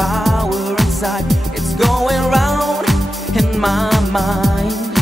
power inside. It's going round in my mind.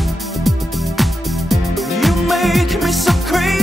You make me so crazy.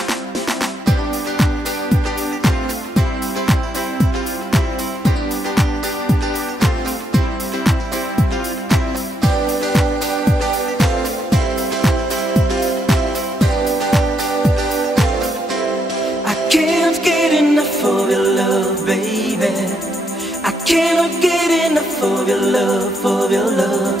of your love, of your love.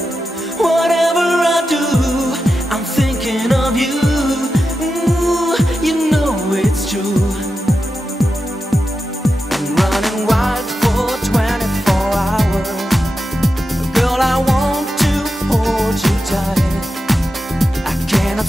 Whatever I do, I'm thinking of you. Ooh, you know it's true. I'm running wild for 24 hours. Girl, I want to hold you tight. I cannot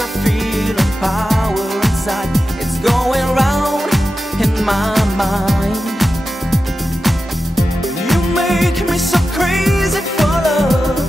I feel a power inside. It's going round in my mind make me so crazy for love.